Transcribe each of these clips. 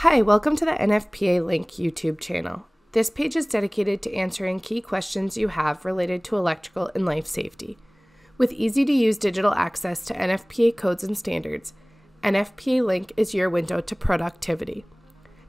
Hi, welcome to the NFPA Link YouTube channel. This page is dedicated to answering key questions you have related to electrical and life safety. With easy to use digital access to NFPA codes and standards, NFPA Link is your window to productivity.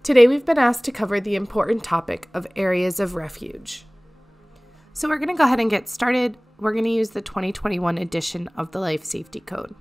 Today we've been asked to cover the important topic of areas of refuge. So we're going to go ahead and get started. We're going to use the 2021 edition of the Life Safety Code.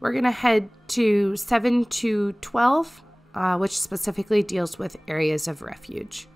We're going to head to 7 to 12, uh, which specifically deals with areas of refuge.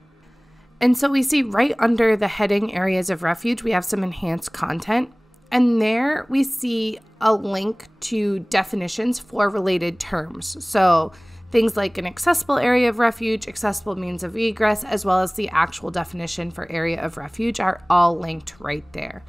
And so we see right under the heading areas of refuge, we have some enhanced content. And there we see a link to definitions for related terms. So things like an accessible area of refuge, accessible means of egress, as well as the actual definition for area of refuge are all linked right there.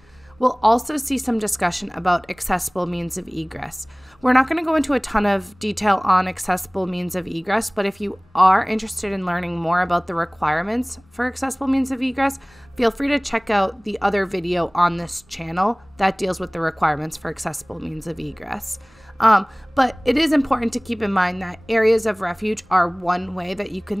We'll also see some discussion about accessible means of egress. We're not going to go into a ton of detail on accessible means of egress, but if you are interested in learning more about the requirements for accessible means of egress, feel free to check out the other video on this channel that deals with the requirements for accessible means of egress. Um, but it is important to keep in mind that areas of refuge are one way that you can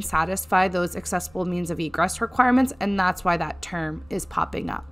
satisfy those accessible means of egress requirements, and that's why that term is popping up.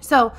So,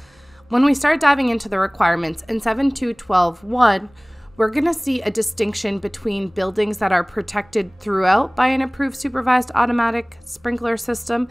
when we start diving into the requirements in 7212.1, we're going to see a distinction between buildings that are protected throughout by an approved supervised automatic sprinkler system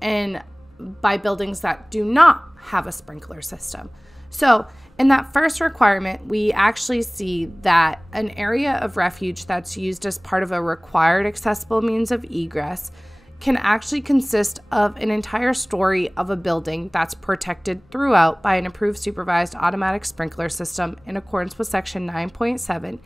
and by buildings that do not have a sprinkler system. So, in that first requirement, we actually see that an area of refuge that's used as part of a required accessible means of egress can actually consist of an entire story of a building that's protected throughout by an approved supervised automatic sprinkler system in accordance with section 9.7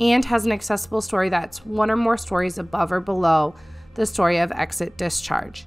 and has an accessible story that's one or more stories above or below the story of exit discharge.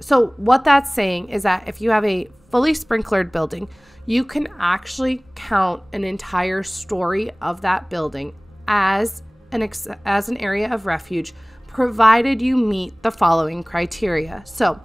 So, what that's saying is that if you have a fully sprinklered building, you can actually count an entire story of that building as an as an area of refuge provided you meet the following criteria. So,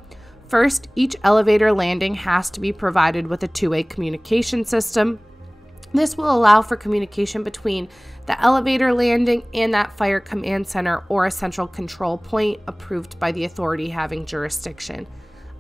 first, each elevator landing has to be provided with a two-way communication system. This will allow for communication between the elevator landing and that fire command center or a central control point approved by the authority having jurisdiction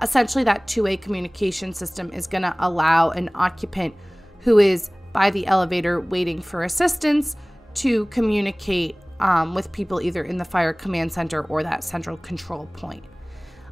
essentially that two-way communication system is going to allow an occupant who is by the elevator waiting for assistance to communicate um, with people either in the fire command center or that central control point.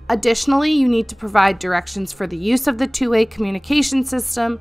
Additionally, you need to provide directions for the use of the two-way communication system,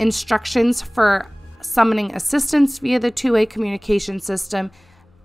instructions for summoning assistance via the two-way communication system,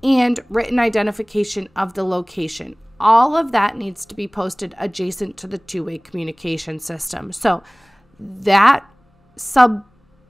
and written identification of the location all of that needs to be posted adjacent to the two way communication system. So that sub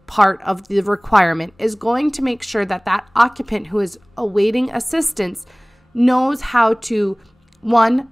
part of the requirement is going to make sure that that occupant who is awaiting assistance knows how to one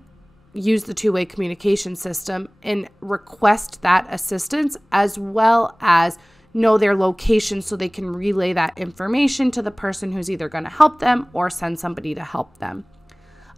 use the two-way communication system and request that assistance as well as know their location so they can relay that information to the person who's either going to help them or send somebody to help them.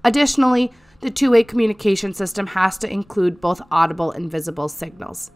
Additionally, the two way communication system has to include both audible and visible signals.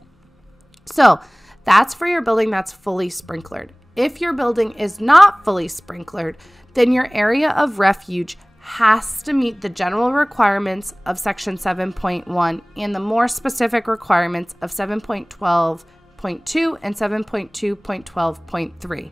So that's for your building that's fully sprinklered. If your building is not fully sprinklered, then your area of refuge has to meet the general requirements of section 7.1 and the more specific requirements of 7.12.2 and 7.2.12.3.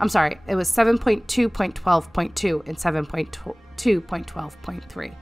I'm sorry, it was 7.2.12.2 and 7.2.12.3.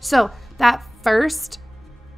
So that first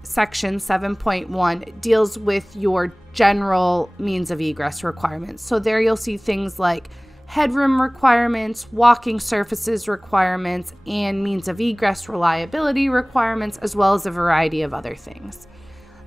section 7.1 deals with your general means of egress requirements. So there you'll see things like headroom requirements, walking surfaces requirements, and means of egress reliability requirements, as well as a variety of other things.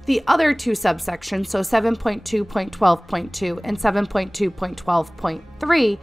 The other two subsections, so 7.2.12.2 and 7.2.12.3,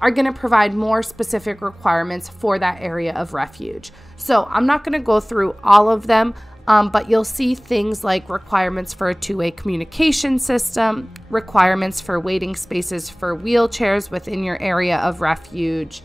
are going to provide more specific requirements for that area of refuge. So I'm not going to go through all of them, um, but you'll see things like requirements for a two way communication system, requirements for waiting spaces for wheelchairs within your area of refuge.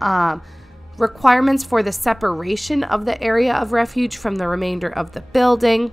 Um, requirements for the separation of the area of refuge from the remainder of the building,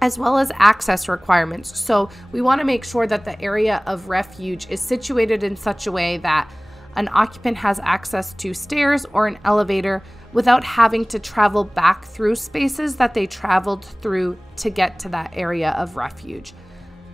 as well as access requirements. So we want to make sure that the area of refuge is situated in such a way that an occupant has access to stairs or an elevator without having to travel back through spaces that they traveled through to get to that area of refuge.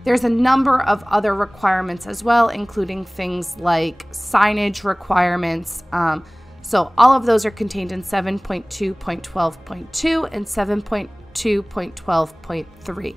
There's a number of other requirements as well, including things like signage requirements. Um, so, all of those are contained in 7.2.12.2 and 7.2.12.3.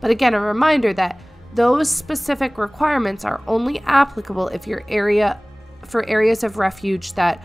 But again, a reminder that those specific requirements are only applicable if your area for areas of refuge that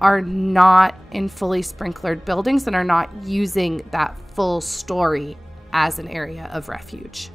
are not in fully sprinklered buildings and are not using that full story as an area of refuge.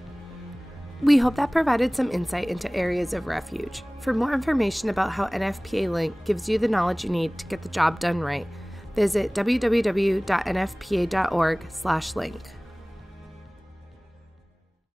We hope that provided some insight into areas of refuge. For more information about how NFPA Link gives you the knowledge you need to get the job done right, visit www.nfpa.org/link.